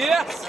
Yes!